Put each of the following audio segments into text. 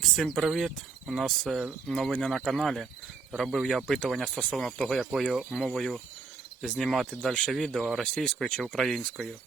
Всім привіт! У нас е, новини на каналі. Робив я опитування стосовно того, якою мовою знімати далі відео, російською чи українською.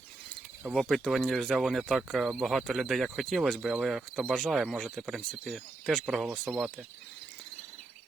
В опитуванні взяло не так е, багато людей, як хотілося б, але хто бажає, можете, в принципі, теж проголосувати.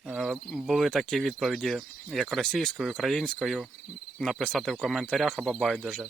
Е, Були такі відповіді, як російською, українською, написати в коментарях або байдуже.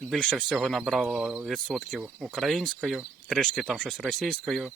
Більше всього набрало відсотків українською, трішки там щось російською.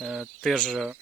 Е, Теж е,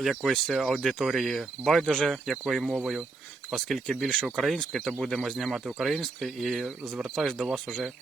якоїсь аудиторії байдуже якою мовою, оскільки більше української, то будемо знімати українською і звертаюсь до вас уже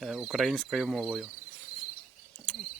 е, українською мовою.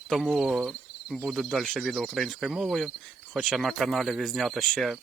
Тому будуть далі відео українською мовою, хоча на каналі відзнято ще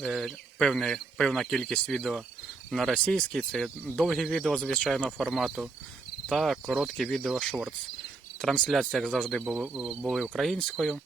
е, певний, певна кількість відео на російській, це довгі відео звичайного формату та короткі відео шортс. Трансляції, як завжди, були, українською.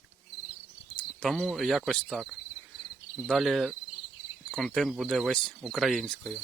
Тому якось так. Далі контент буде весь українською.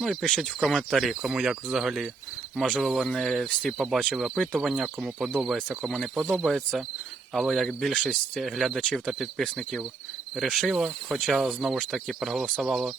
Ну і пишіть в коментарі, кому як взагалі. Можливо, не всі побачили опитування, кому подобається, кому не подобається. Але як більшість глядачів та підписників рішила, хоча знову ж таки проголосувало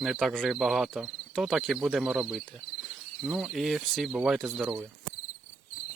не так вже і багато, то так і будемо робити. Ну і всі бувайте здорові!